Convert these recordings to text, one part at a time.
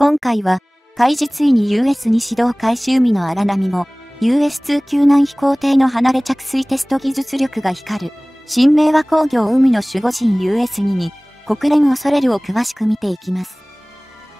今回は、海事ついに US に指導開始海の荒波も、US2 救難飛行艇の離れ着水テスト技術力が光る、新明和工業海の守護神 US2 に、国連恐れるを詳しく見ていきます。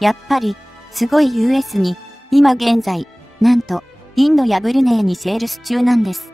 やっぱり、すごい US に、今現在、なんと、インドやブルネイにセールス中なんです。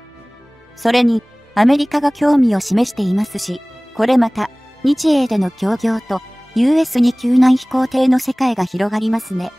それに、アメリカが興味を示していますし、これまた、日英での協業と、US に救難飛行艇の世界が広がりますね。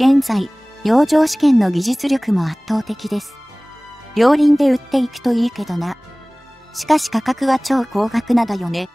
現在、洋上試験の技術力も圧倒的です。両輪で売っていくといいけどな。しかし価格は超高額なだよね。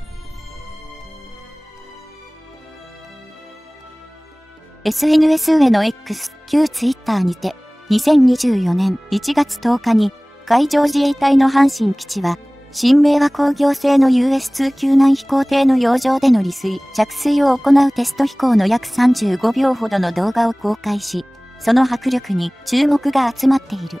SNS 上の X、旧 Twitter にて、2024年1月10日に、海上自衛隊の阪神基地は、新明和工業製の US2 救難飛行艇の洋上での離水、着水を行うテスト飛行の約35秒ほどの動画を公開し、その迫力に注目が集まっている。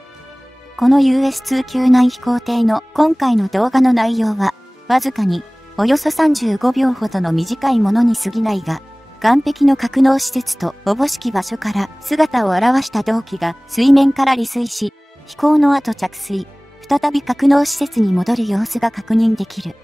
この US2 救難飛行艇の今回の動画の内容は、わずかにおよそ35秒ほどの短いものに過ぎないが、岸壁の格納施設とおぼしき場所から姿を現した同機が水面から離水し、飛行の後着水、再び格納施設に戻る様子が確認できる。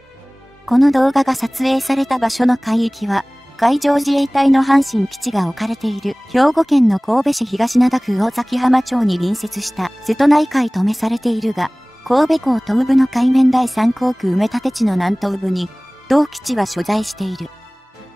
この動画が撮影された場所の海域は、海上自衛隊の阪神基地が置かれている兵庫県の神戸市東灘区大崎浜町に隣接した瀬戸内海止めされているが、神戸港東部の海面第3航空埋め立て地の南東部に、同基地は所在している。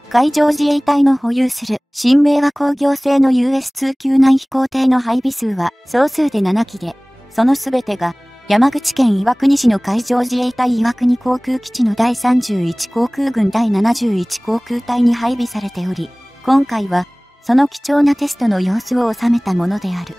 海上自衛隊の保有する新明和工業製の US2 救難飛行艇の配備数は総数で7機で、そのすべてが山口県岩国市の海上自衛隊岩国航空基地の第31航空軍第71航空隊に配備されており、今回はその貴重なテストの様子を収めたものである。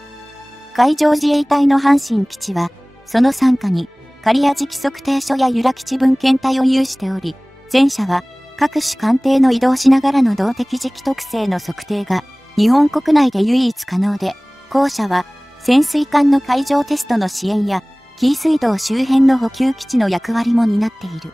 海上自衛隊の阪神基地は、その参加に、仮矢敷測定所や由良基地分検体を有しており、前者は各種艦艇の移動しながらの動的時期特性の測定が日本国内で唯一可能で、後者は潜水艦の海上テストの支援や紀伊水道周辺の補給基地の役割も担っている。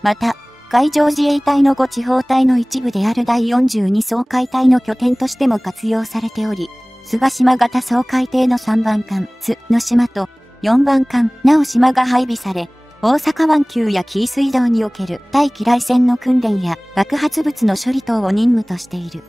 また、海上自衛隊の5地方隊の一部である第42総海隊の拠点としても活用されており、菅島型総海艇の3番艦、津の島と4番艦、直島が配備され、大阪湾級や紀伊水道における対機雷戦の訓練や爆発物の処理等を任務としている。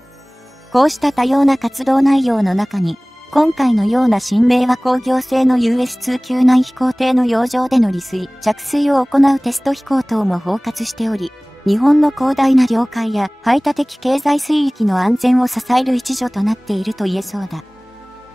こうした多様な活動内容の中に、今回のような新明和工業製の US2 救難飛行艇の洋上での離水、着水を行うテスト飛行等も包括しており、日本の広大な領海や排他的経済水域の安全を支える一助となっていると言えそうだ。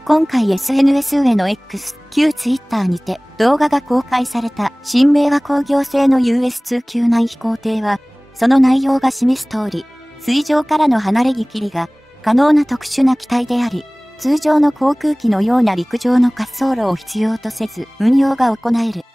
今回 SNS 上の X、旧 Twitter にて動画が公開された新明和工業製の US2 救難飛行艇は、その内容が示す通り、水上からの離れ着切りが可能な特殊な機体であり、通常の航空機のような陸上の滑走路を必要とせず運用が行える。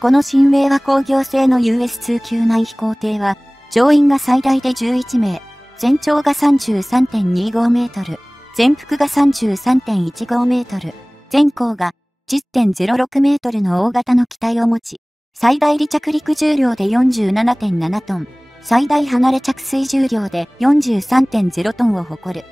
この新明和工業製の US2 救難飛行艇は、乗員が最大で11名、全長が33.25メートル、全幅が33.15メートル、全高が10.06メートルの大型の機体を持ち、最大離着陸重量で47.7トン、最大離れ着水重量で43.0トンを誇る。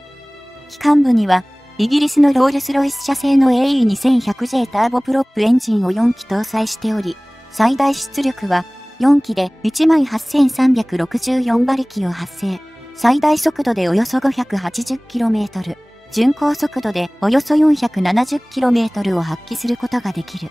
機関部には、イギリスのロールスロイス社製の AE2100J ターボプロップエンジンを4機搭載しており、最大出力は4機で18,364馬力を発生。最大速度でおよそ 580km。巡航速度でおよそ 470km を発揮することができる。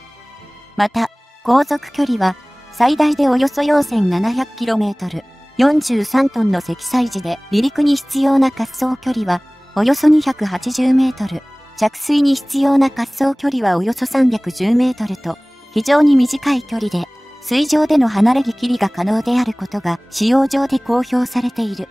また、航続距離は最大でおよそ 4700km、43トンの積載時で離陸に必要な滑走距離はおよそ 280m、着水に必要な滑走距離はおよそ 310m と非常に短い距離で水上での離れ着切りが可能であることが使用上で公表されている。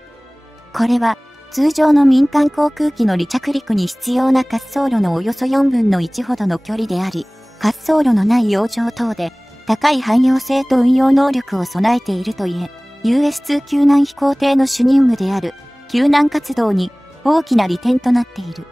これは通常の民間航空機の離着陸に必要な滑走路のおよそ4分の1ほどの距離であり、滑走路のない洋上等で、高い汎用性と運用能力を備えているといえ、US2 救難飛行艇の主任務である救難活動に大きな利点となっている。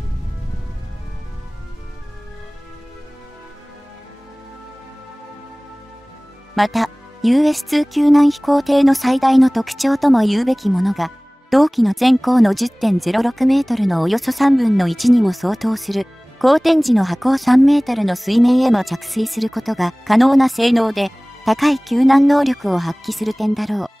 また、US2 救難飛行艇の最大の特徴とも言うべきものが、同機の全高の10.06メートルのおよそ3分の1にも相当する、高天時の波高3メートルの水面へも着水することが可能な性能で、高い救難能力を発揮する点だろう。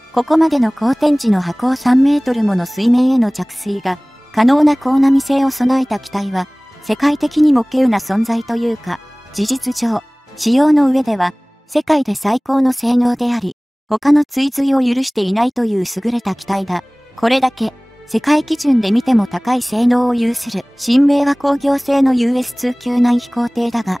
ここまでの高天時の波高3メートルもの水面への着水が可能な高波性を備えた機体は、世界的にも稀有な存在というか、事実上、使用の上では、世界で最高の性能であり、他の追随を許していないという優れた機体だ。これだけ、世界基準で見ても高い性能を有する新明和工業製の US2 級内飛行艇だが、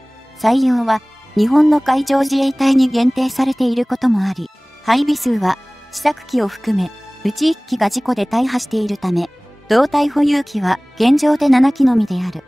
採用は日本の海上自衛隊に限定されていることもあり、配備数は試作機を含め、うち1機が事故で大破しているため、胴体保有機は現状で7機のみである。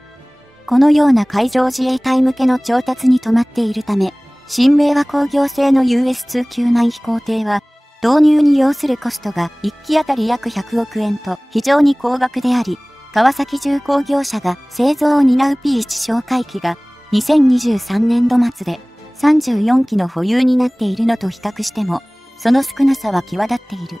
このような海上自衛隊向けの調達に止まっているため、新明和工業製の US2 級内飛行艇は、導入に要するコストが1機あたり約100億円と非常に高額であり、川崎重工業者が製造を担う P1 哨戒機が2023年度末で34機の保有になっているのと比較しても、その少なさは際立っている。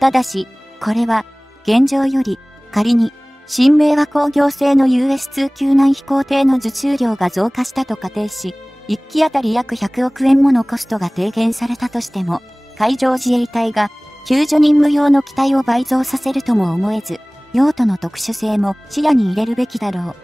ただし、これは、現状より、仮に、新明和工業製の US2 級内飛行艇の受注量が増加したと仮定し、1機あたり約100億円ものコストが低減されたとしても、海上自衛隊が救助任務用の機体を倍増させるとも思えず、用途の特殊性も視野に入れるべきだろう。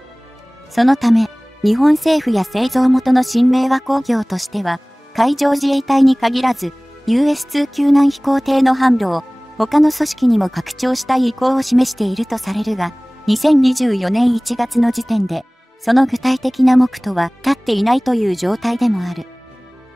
そのため、日本政府や製造元の新明和工業としては、海上自衛隊に限らず、US2 救難飛行艇の販路を他の組織にも拡張したい意向を示しているとされるが、2024年1月の時点で、その具体的な目途は立っていないという状態でもある。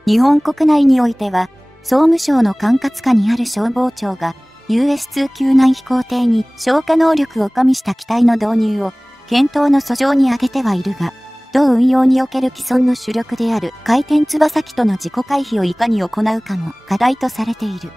日本国内においては、総務省の管轄下にある消防庁が、US2 救難飛行艇に消火能力を加味した機体の導入を、検討の訴状に挙げてはいるが、同運用における既存の主力である回転翼機との自己回避をいかに行うかも課題とされている。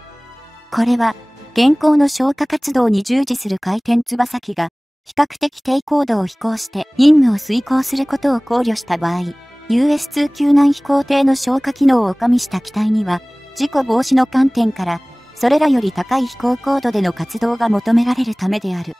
これは、現行の消火活動に従事する回転翼機が、比較的低高度を飛行して任務を遂行することを考慮した場合、US2 救難飛行艇の消火機能を加味した機体には、事故防止の観点から、それらより高い飛行高度での活動が求められるためである。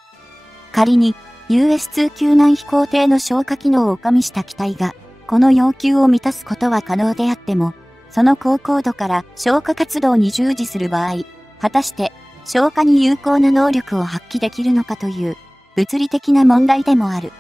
仮に、US2 救難飛行艇の消火機能を加味した機体が、この要求を満たすことは可能であっても、その高高度から消火活動に従事する場合、果たして消火に有効な能力を発揮できるのかという物理的な問題でもある。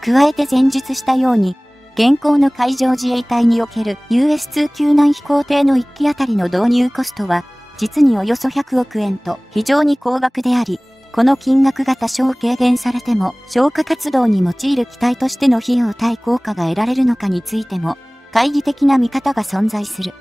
加えて前述したように、現行の海上自衛隊における US2 救難飛行艇の1機あたりの導入コストは、実におよそ100億円と非常に高額であり、この金額が多少軽減されても、消火活動に用いる機体としての費用対効果が得られるのかについても、懐疑的な見方が存在する。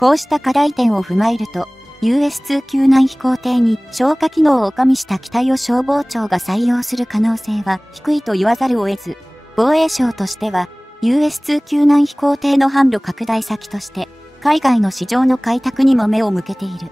こうした課題点を踏まえると、US2 救難飛行艇に消火機能を加味した機体を消防庁が採用する可能性は低いと言わざるを得ず、防衛省としては US2 救難飛行艇の販路拡大先として、海外の市場の開拓にも目を向けている。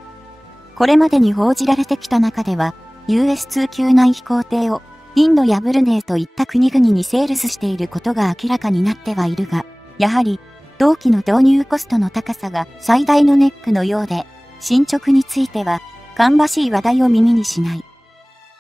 これまでに報じられてきた中では、US2 救難飛行艇をインドやブルネイといった国々にセールスしていることが明らかになってはいるが、やはり、同期の導入コストの高さが最大のネックのようで、進捗については、芳しい話題を耳にしない。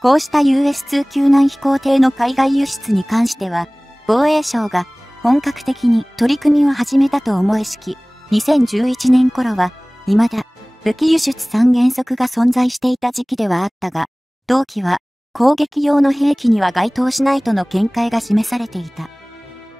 こうした US2 救難飛行艇の海外輸出に関しては、防衛省が本格的に取り組みを始めたと思いしき、2011年頃は、未だ、武器輸出三原則が存在していた時期ではあったが、同期は、攻撃用の兵器には該当しないとの見解が示されていた。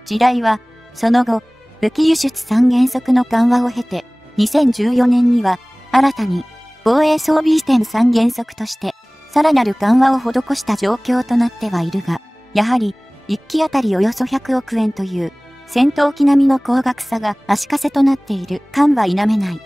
時代は、その後、武器輸出三原則の緩和を経て、2014年には、新たに、防衛装備移転三原則として、さらなる緩和を施した状況となってはいるが、やはり、1機あたりおよそ100億円という、戦闘機並みの高額さが足かせとなっている感は否めない。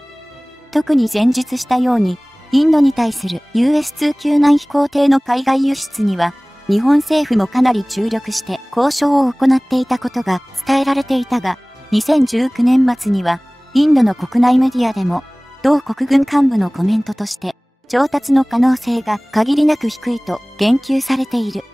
特に前述したように、インドに対する US2 救難飛行艇の海外輸出には、日本政府もかなり注力して交渉を行っていたことが伝えられていたが、2019年末には、インドの国内メディアでも、同国軍幹部のコメントとして、調達の可能性が限りなく低いと言及されている。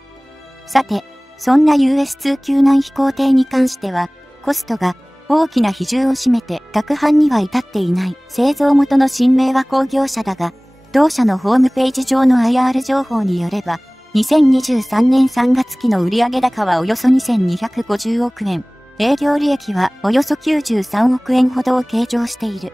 さて、そんな US2 救難飛行艇に関しては、コストが大きな比重を占めて学販には至っていない製造元の新名和工業者だが、同社のホームページ上の IR 情報によれば、2023年3月期の売上高はおよそ2250億円、営業利益はおよそ93億円ほどを計上している。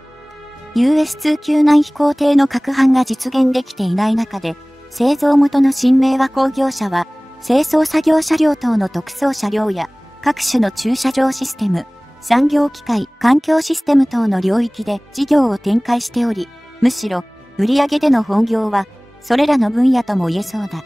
US2 救難飛行艇の各販が実現できていない中で、製造元の新名和工業者は、清掃作業車両等の特装車両や、各種の駐車場システム、産業機械、環境システム等の領域で事業を展開しており、むしろ、売上での本業は、それらの分野とも言えそうだ。